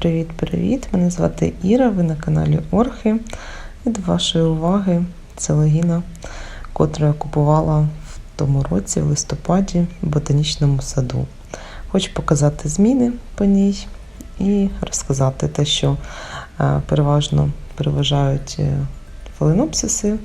привіт-привіт! Мене звати Іра, ви на каналі Орхи. І до вашої уваги целогіна, котру я купувала в тому році, в листопаді, в ботанічному саду. Хочу показати зміни по ній і розказати те, що е, переважно переважають е, фаленопсиси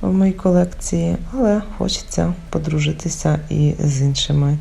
в моїй колекції, але хочеться подружитися і з іншими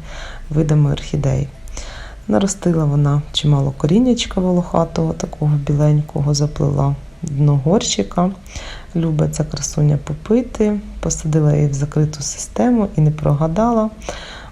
видами орхідей. Наростила вона чимало коріннячка волохатого, такого біленького, заплила дно горщика. Любить ця красуня попити. Посадила її в закриту систему і не прогадала.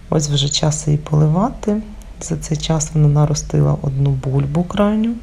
Ось вже час її поливати. За цей час вона наростила одну бульбу крайню.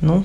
Ну,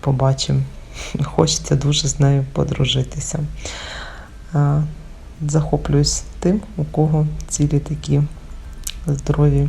побачимо. Хочеться дуже з нею подружитися. Захоплююсь тим, у кого цілі такі здорові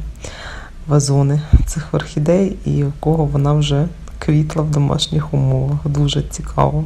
вазони цих орхідей, і у кого вона вже квітла в домашніх умовах. Дуже цікаво.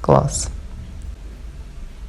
Клас.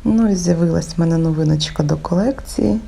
Ну і з'явилась в мене новиночка до колекції.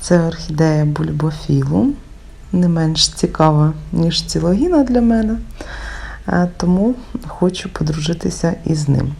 Це орхідея бульбофілу. Не менш цікава, ніж цілогіна для мене. Тому хочу подружитися із ним.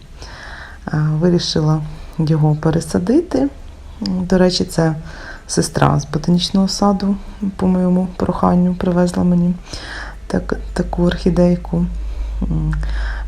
Вирішила його пересадити. До речі, це сестра з ботанічного саду, по моєму проханню, привезла мені так, таку орхідейку.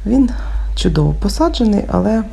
Він чудово посаджений, але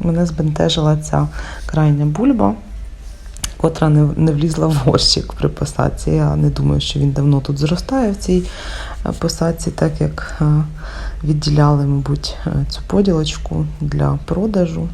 мене збентежила ця крайня бульба, котра не, не влізла в горщик при посадці. Я не думаю, що він давно тут зростає в цій е, посадці, так як е, відділяли, мабуть, е, цю поділочку для продажу.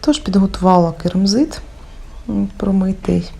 Тож підготувала керамзит промитий,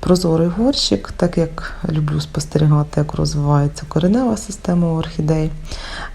прозорий горщик, так як люблю спостерігати, як розвивається коренева система орхідей.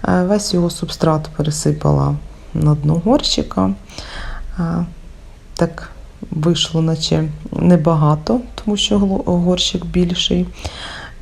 Е, Весь його субстрат пересипала на дно горщика. Е, Так вийшло, наче небагато, тому що горщик більший.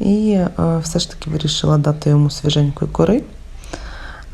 І е, все ж таки вирішила дати йому свіженької кори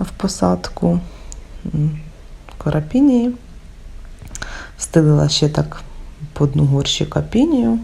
в посадку корапінії. Встелила ще так по дну горщика пінію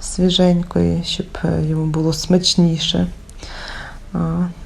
свіженької, щоб е, йому було смачніше.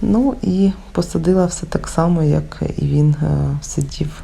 Ну і посадила все так само, як і він е, сидів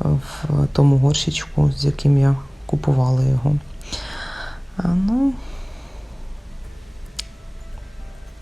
в тому горщичку, з яким я купувала його. Ну,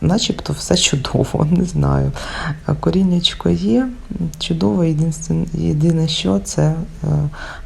начебто все чудово, не знаю. А Коріннячко є, чудово, єдине, що це е,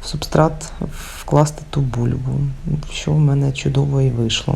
в субстрат вкласти ту бульбу, що в мене чудово і вийшло.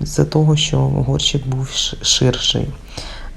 З-за того, що горщик був ширший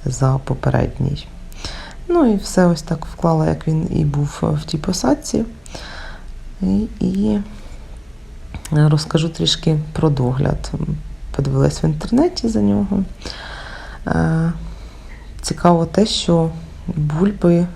за попередній. Ну і все ось так вклала, як він і був в тій посадці. І, і розкажу трішки про догляд. Подивилась в інтернеті за нього. Е, Цікаво те, що бульби, е,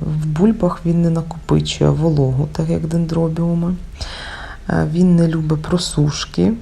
в бульбах він не накопичує вологу, так як дендробіуми. Е, Він не любить просушки.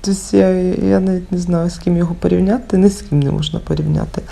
Тобто я, я навіть не знаю, з ким його порівняти, ні з ким не можна порівняти.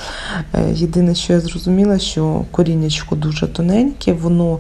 Єдине, що я зрозуміла, що коріннячко дуже тоненьке, воно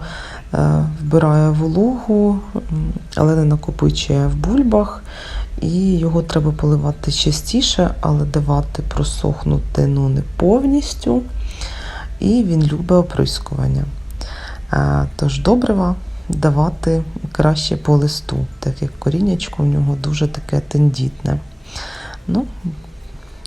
вбирає вологу, але не накопичує в бульбах. І його треба поливати частіше, але давати просохнути ну, не повністю. І він любить оприскування. Е, Тож добрива давати краще по листу, так як коріннячко в нього дуже таке тендітне. Ну,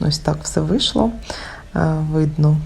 ось так все вийшло. Е, Видно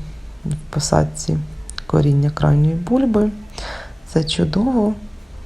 в посадці коріння крайньої бульби. Це чудово.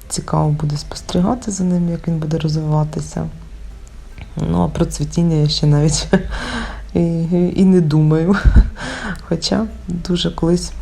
Цікаво буде спостерігати за ним, як він буде розвиватися. Ну, а про цвітіння я ще навіть і, і не думаю. Хоча дуже колись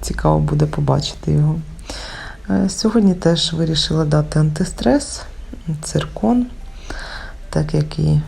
цікаво буде побачити його. Е, Сьогодні теж вирішила дати антистрес, циркон, так як і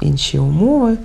інші умови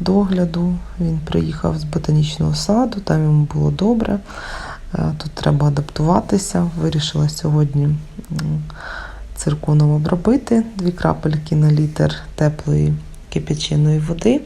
догляду. Він приїхав з ботанічного саду, там йому було добре. Е, Тут треба адаптуватися. Вирішила сьогодні цирконом обробити дві крапельки на літр теплої кипяченої води.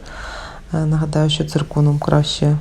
Е, Нагадаю, що цирконом краще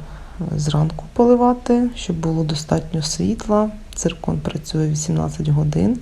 зранку поливати, щоб було достатньо світла. Циркон працює 18 годин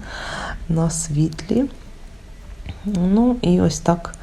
на світлі. Ну і ось так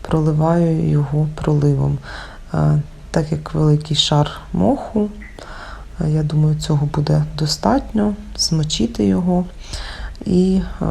проливаю його проливом. Е, Так як великий шар моху, е, я думаю, цього буде достатньо. Змочити його і е,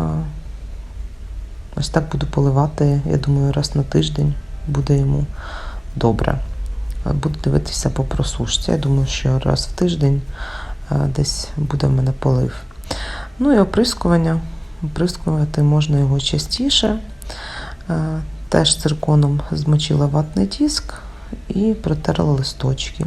ось так буду поливати, я думаю, раз на тиждень буде йому добре. Буду дивитися по просушці. Я думаю, що раз в тиждень е, десь буде в мене полив. Ну і оприскування. Оприскувати можна його частіше. Е, Теж цирконом змочила ватний тиск і протерла листочки.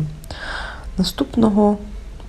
Наступного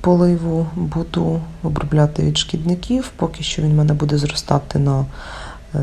поливу буду обробляти від шкідників, поки що він в мене буде зростати на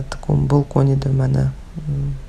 такому балконі, де в мене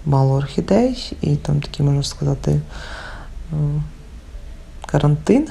мало орхідей, і там такий, можна сказати, карантин.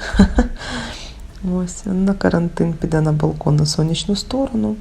Ось на карантин піде на балкон на сонячну сторону.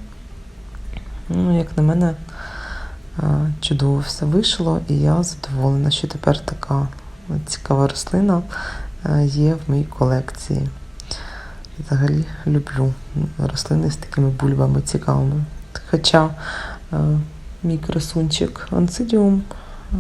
Ну, як на мене, чудово все вийшло, і я задоволена, що тепер така цікава рослина е, є в моїй колекції. Взагалі люблю рослини з такими бульбами цікавими. Хоча е, мій красунчик Анцидіум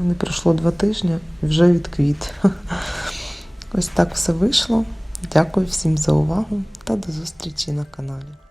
не пройшло два тижні, вже відквіт. Ось так все вийшло. Дякую всім за увагу та до зустрічі на каналі.